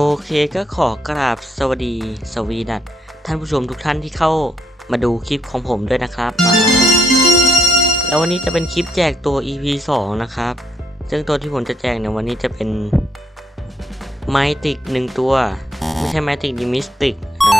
โอเคก็ขอกราบสวัสดีสวีดัตท่านผู้ชมทุกท่านที่เข้ามาดูคลิปของผมด้วยนะครับ แล้ววันนี้จะเป็นคลิปแจกตัว EP 2 นะครับ ซึ่งตัวที่ผมจะแจกในวันนี้จะเป็นไมติกหนึ่งตัว ไม่ใช่ไมติกดิมิสติกอ่า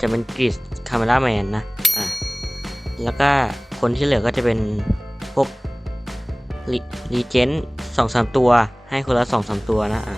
จะเป็นกริสคาเมล่าแมนนะอ่าแล้วก็คนที่เหลือก็จะเป็นพวกรีเจนสองสามตัว ให้คนละสองสามตัวนะอะ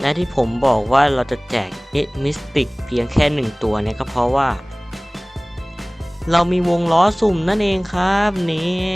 และที่ผมบอกว่าเราจะแจกมิสติกเพียงแค่หนึ่งตัวเนี่ยก็เพราะว่า เรามีวงล้อสุ่มนั่นเองครับนี่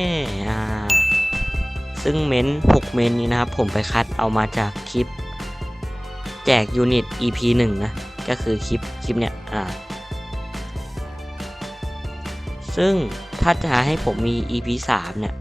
ซึ่งเม้น6 เม้นนี้นะครับ ผมไปคัดเอามาจากคลิป แจกยูนิต EP 1 นะ ก็คือคลิปคลิปเนี่ยอ่าซึ่งถ้าจะให้ผมมี EP 3 เนี่ย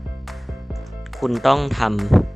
คุณต้องทำ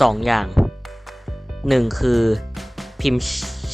สองอย่างหนึ่งคือพิมพ์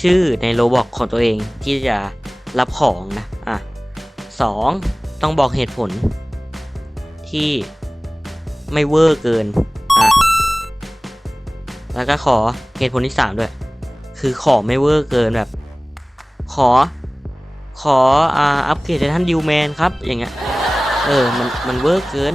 ชื่อในโลบอกของตัวเองที่จะรับของนะอะสองต้องบอกเหตุผล ที่ไม่เวอร์เกินอะแล้วก็ขอเหตุผลที่สามด้วย คือขอไม่เวอร์เกินแบบ ขอ ขออ่าอัปเกรดให้ท่านดิวแมนครับ อย่างเงี้ยเออมันมันเวอร์เกิน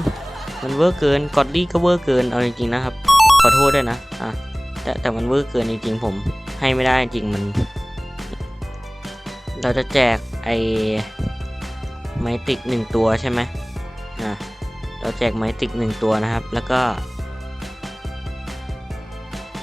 มันเวอร์เกินกอดดี้ก็เวอร์เกินเอาจริงๆนะครับ ขอโทษด้วยนะ อะ แต่แต่มันเวอร์เกินจริงๆผม ให้ไม่ได้จริงมัน เราจะแจกไอไมติกหนึ่งตัวใช่ไหมอะ เราแจกไมติกหนึ่งตัวนะครับ แล้วก็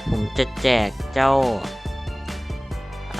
ผมจะแจกเจ้า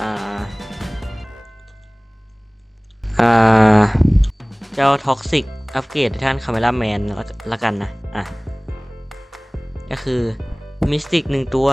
อ่า อ่า เจ้าท็อกซิกอัปเกรดท่านคาเมล่าแมนละกันนะ อะ ก็คือ มิสติกหนึ่งตัว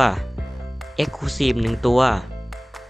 เอ็กซ์คลูซีฟหนึ่งตัว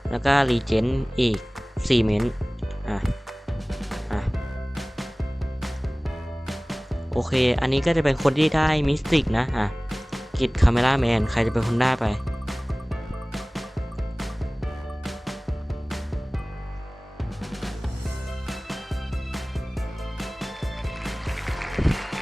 แล้วก็รีเจนอีก4เมนต์อะอะโอเค อันนี้ก็จะเป็นคนที่ได้มิสติกนะอะกิดคาเมล่าแมน ใครจะเป็นคนได้ไป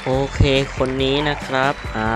โอเค คนนี้นะครับ อ่า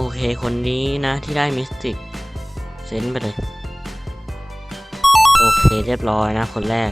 โอเค คนนี้นะที่ได้มิสติกเซ็นไปเลย โอเคเรียบร้อยนะ คนแรก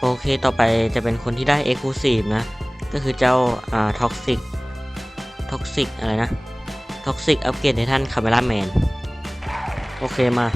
โอเคต่อไปจะเป็นคนที่ได้ Exclusive นะ ก็คือเจ้าอ่าท็อกซิกท็อกซิกอะไรนะท็อกซิกอัปเกรดให้ท่านคาเมล่าแมน โอเคมา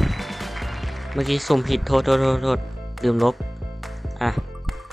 เมื่อกี้สุ่มผิดโทษโทษโทษลืมลบ อะ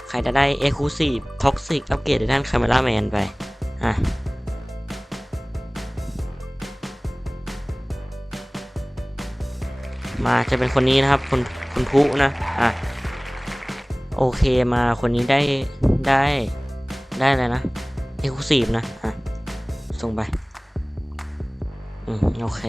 ใครจะได้ Exclusive Toxic อัปเกรดในด้าน Camera Man ไป อะ มาจะเป็นคนนี้นะครับคนคนพุนะอะโอเคมาคนนี้ได้ได้ได้อะไรนะ Exclusive นะอะส่งไปอืมโอเค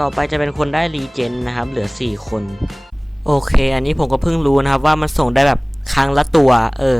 ต่อไปจะเป็นคนได้รีเจนนะครับ เหลือ 4 คน โอเค อันนี้ผมก็เพิ่งรู้นะครับ ว่ามันส่งได้แบบครั้งละตัว เออ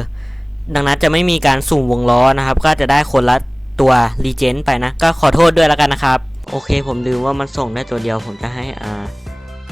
ดังนั้นจะไม่มีการสุ่มวงล้อนะครับ ก็จะได้คนละ ตัวรีเจนไปนะ ก็ขอโทษด้วยแล้วกันนะครับ โอเคผมลืมว่ามันส่งได้ตัวเดียวผมจะให้อ่า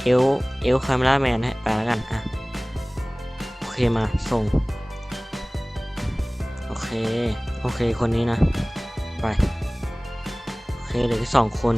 เอลเอลคาเมล่าแมนให้ไปแล้วกันอะโอเคมาส่ง โอเค โอเคคนนี้นะ ไปโอเคเหลือสองคน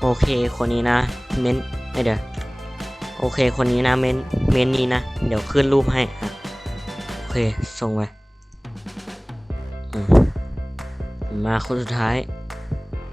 โอเคคนนี้นะเม้นไม่เดี๋ยวโอเคคนนี้นะเมนเมนนี้นะ เดี๋ยวขึ้นรูปให้อะโอเคส่งไป มาคนสุดท้าย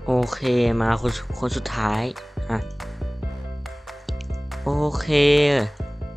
โอเคมาคนคนสุดท้ายอะโอเค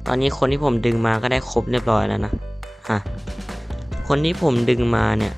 ตอนนี้คนที่ผมดึงมาก็ได้ครบเรียบร้อยแล้วนะอะคนที่ผมดึงมาเนี่ย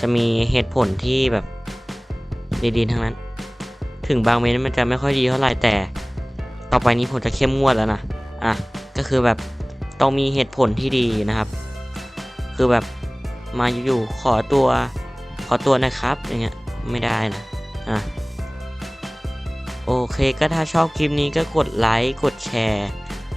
จะมีเหตุผลที่แบบดีๆทั้งนั้น ถึงบางเมนมันจะไม่ค่อยดีเท่าไหร่แต่ ต่อไปนี้ผมจะเข้มงวดแล้วนะอะก็คือแบบต้องมีเหตุผลที่ดีนะครับ คือแบบมาอยู่ๆขอตัว ขอตัวนะครับอย่างเงี้ยไม่ได้นะอะโอเคก็ถ้าชอบคลิปนี้ก็กดไลค์กดแชร์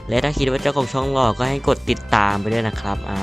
และถ้าคิดว่าเจ้าของช่องหล่อก็ให้กดติดตามไปด้วยนะครับอ่า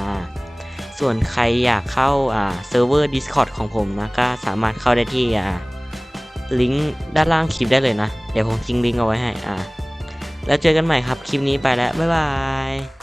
ส่วนใครอยากเข้าอ่าเซิร์ฟเวอร์ Discord ของผมนะก็สามารถเข้าได้ที่อ่าลิงก์ด้านล่างคลิปได้เลยนะ เดี๋ยวผมทิ้งลิงก์เอาไว้ให้อ่าแล้วเจอกันใหม่ครับคลิปนี้ไปแล้ว บ๊ายบาย